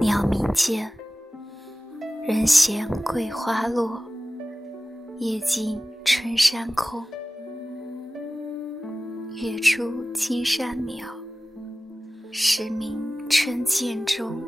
鸟鸣涧，人闲桂花落，夜静春山空。月出惊山鸟，时鸣春涧中。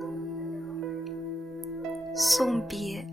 送别，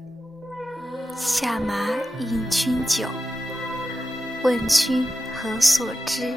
下马饮君酒，问君何所之？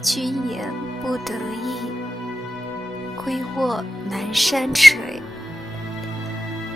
君言不得意，归卧南山陲。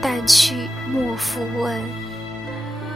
但去莫复问，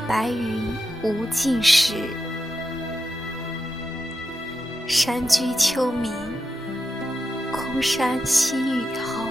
白云无尽时。山居秋暝，空山新雨后。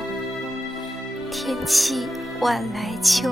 天气晚来秋，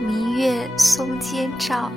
明月松间照，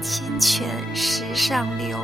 清泉石上流。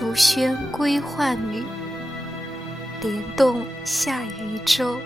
竹喧归浣女，莲动下渔舟。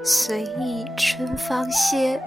随意春芳歇，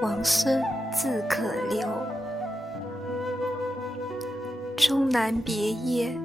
王孙自可留。终南别业，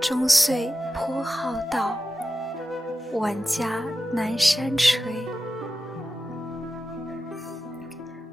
终岁颇好道。晚家南山陲，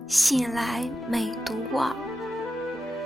醒来每独往。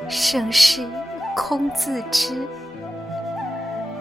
盛世空自知，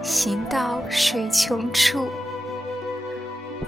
行到水穷处，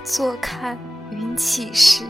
坐看云起时。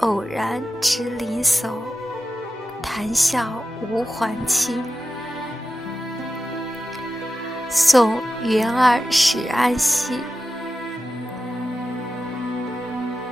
偶然值林叟，谈笑无还期。送元二使安西，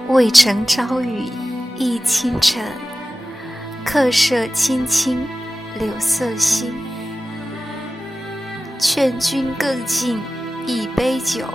渭城朝雨浥轻尘。客舍青青柳色新，劝君更尽一杯酒。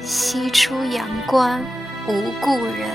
西出阳关无故人，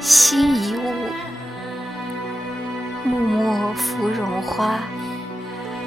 辛夷坞，木末芙蓉花，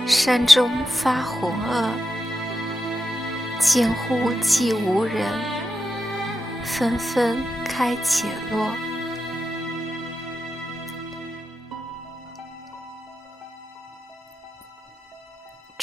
山中发红萼。见乎寂无人，纷纷开且落。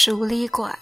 竹里馆，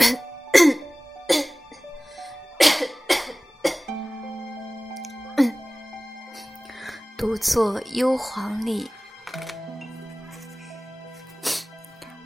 独坐幽篁里，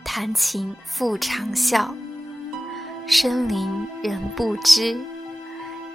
弹琴复长啸。深林人不知，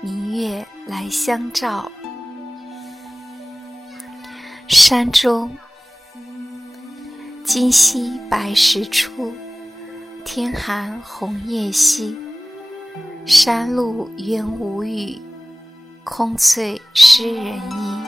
明月来相照。山中。今夕白石出，天寒红叶稀。山路原无语，空翠湿人衣。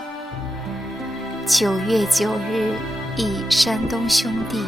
九月九日忆山东兄弟，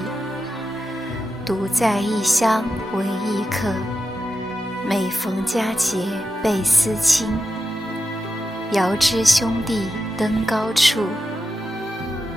独在异乡为异客。每逢佳节倍思亲，遥知兄弟登高处。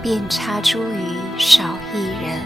遍插茱萸少一人，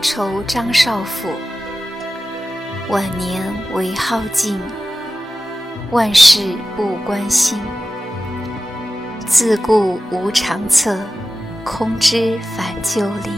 愁张少府，晚年唯好静，万事不关心。自顾无长策，空知返旧林。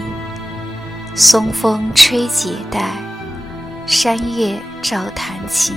松风吹解带，山月照弹琴。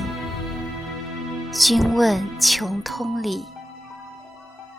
君问穷通理。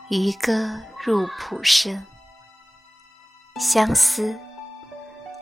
渔歌入浦声，相思。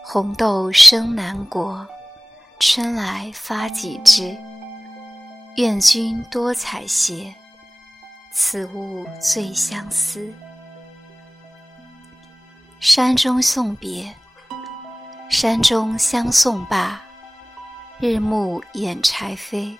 红豆生南国，春来发几枝。愿君多采撷，此物最相思。山中送别，山中相送罢，日暮掩柴扉。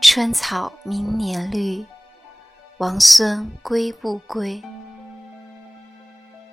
春草明年绿。王孙归不归？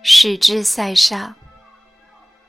始知塞上，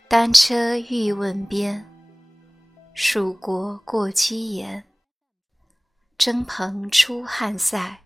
单车欲问边。蜀国过居延，征蓬出汉塞。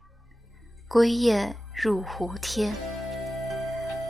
归雁入胡天。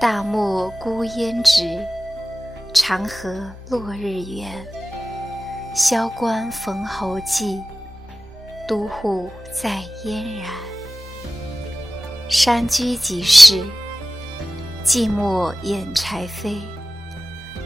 大漠孤烟直，长河落日圆。萧关逢侯骑，都护在燕然。山居即是，寂寞掩柴扉，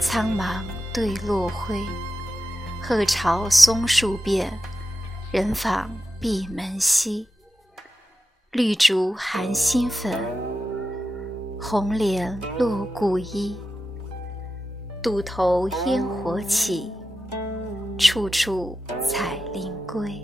苍茫对落晖。鹤巢松树遍，人访闭门稀。绿竹含新粉，红莲落故衣。渡头烟火起，处处采菱归。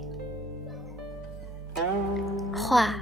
画。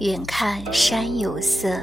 远看山有色，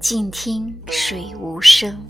近听水无声。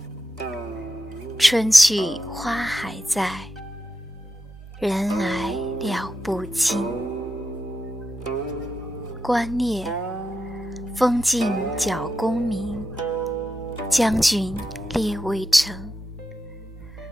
春去花还在，人来了不惊。观念，风劲角功名，将军列未成。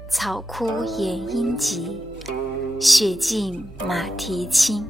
草枯掩阴疾，雪尽马蹄轻。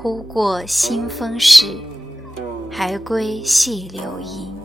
忽过新丰市，还归细柳营。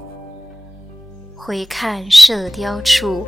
回看射雕处，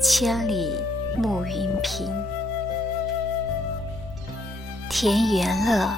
千里暮云平。田园乐，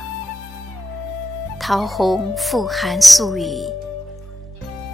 桃红复含宿雨，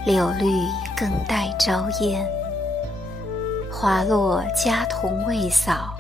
柳绿更带朝烟。花落家童未扫，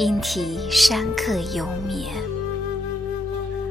莺啼山客犹眠。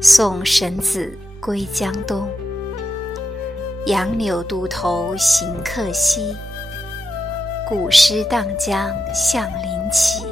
送神子归江东，杨柳渡头行客稀。古诗荡江向林起，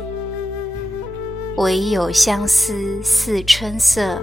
唯有相思似春色。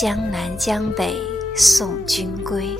江南江北送君归，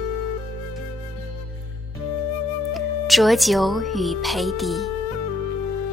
浊酒与裴迪，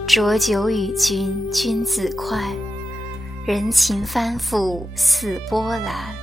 浊酒与君君自快。人情翻覆似波澜，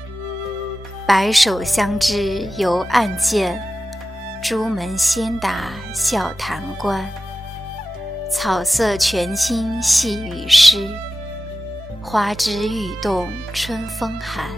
白首相知犹暗箭，朱门先达笑谈官。草色泉青细雨湿，花枝欲动春风寒。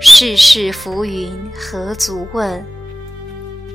世事浮云何足问，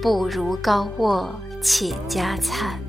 不如高卧且加餐。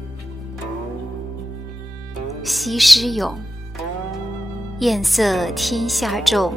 西施咏。艳色天下重，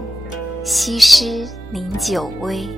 西施宁久微。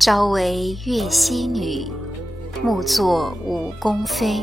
朝为越溪女，暮作武宫妃。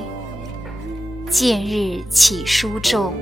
见日起书重，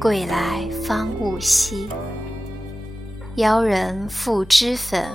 归来方悟稀。邀人赋脂粉，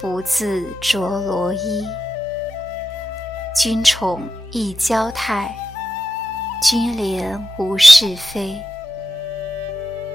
不自着罗衣。君宠亦娇态，君怜无是非。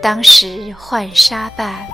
当时浣纱伴，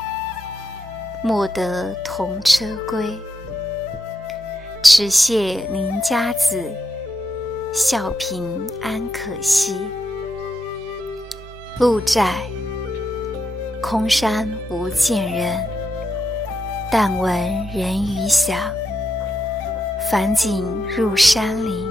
莫得同车归。持谢邻家子，笑贫安可惜。鹿柴，空山无见人，但闻人语响。返景入山林，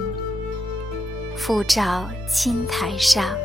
复照青苔上。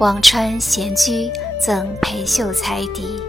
辋川闲居赠裴秀才邸，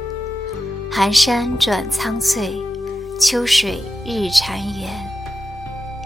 寒山转苍翠，秋水日潺湲。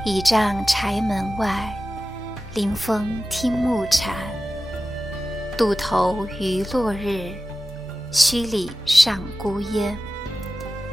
倚杖柴门外，临风听暮蝉。渡头余落日，墟里上孤烟。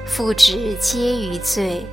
复值皆余醉，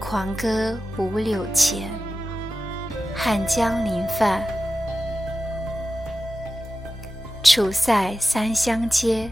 狂歌五柳前。汉江临泛。楚塞三湘接，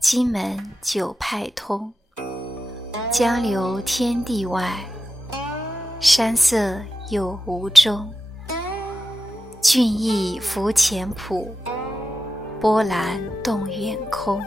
金门九派通。江流天地外，山色有无中。俊逸浮浅浦，波澜动远空。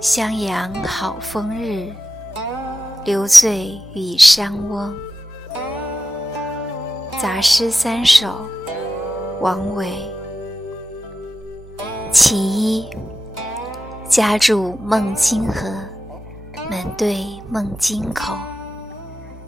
襄阳好风日，留醉与山翁。杂诗三首，王维。其一，家住孟津河，门对孟津口，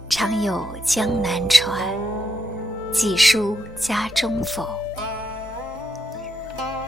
常有江南船，寄书家中否？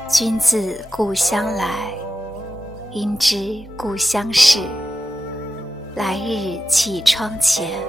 君自故乡来，应知故乡事。来日绮窗前，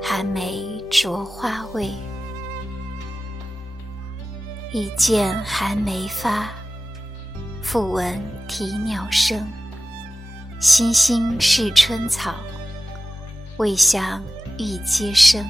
寒梅著花未？已见寒梅发，复闻啼鸟声。星星是春草，未向玉阶生。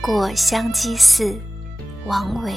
过香积寺，王维。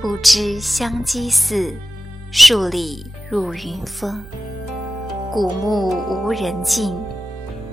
不知香积寺，数里入云峰。古木无人径，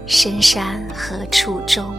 深山何处钟？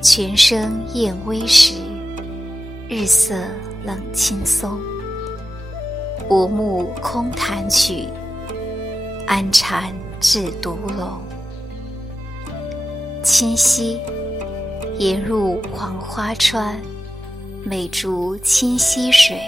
泉声燕微时，日色冷青松。薄暮空弹曲，安禅至独楼。清溪，沿入黄花川，美竹清溪水。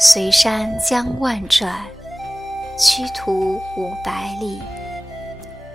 随山江万转，驱途五百里。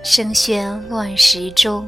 声喧乱石中。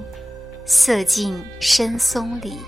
色尽深松里，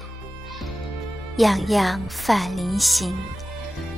样样泛菱形，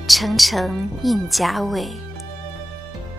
层层印甲尾。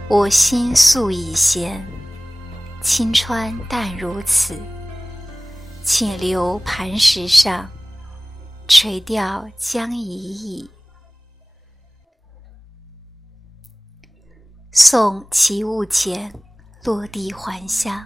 我心素已闲，清川淡如此。请留磐石上，垂钓将已矣。送其物前，落地还乡。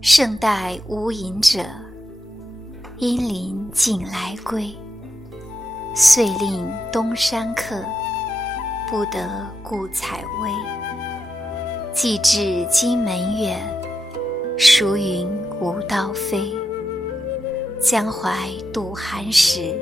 胜待无隐者，因林尽来归。遂令东山客，不得故采薇。既至荆门远，孰云无道飞？江淮渡寒食，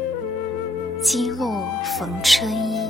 金络逢春衣。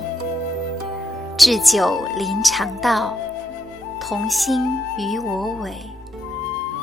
置酒临长道，同心与我违。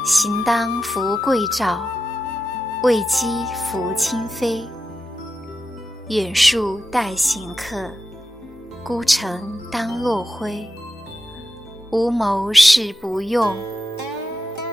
行当拂桂棹，未几拂清飞。远树待行客，孤城当落晖。无谋事不用，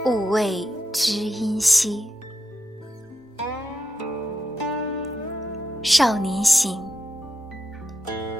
勿谓知音稀。少年行，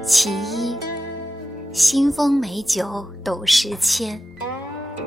其一，新丰美酒斗十千。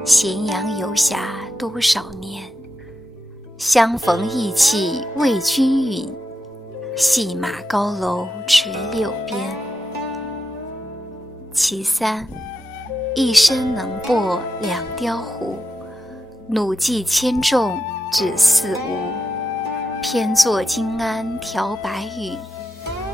咸阳游侠多少年？相逢意气为君允，戏马高楼垂柳边。其三，一身能破两雕壶，弩骑千重只似无。偏坐金鞍调白羽，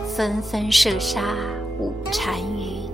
纷纷射杀五单于。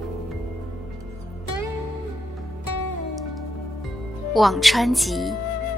辋川集，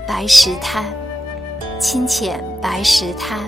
白石滩，清浅白石滩，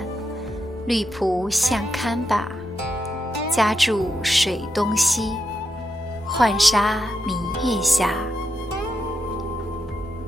绿蒲向堪把，家住水东西，浣纱明月下。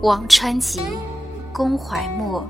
王川集，宫怀墨。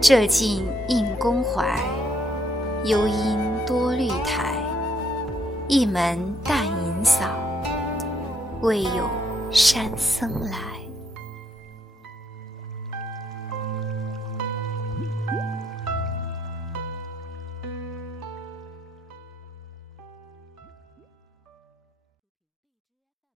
浙近应宫怀，幽阴多绿苔，一门淡银扫，未有山僧来。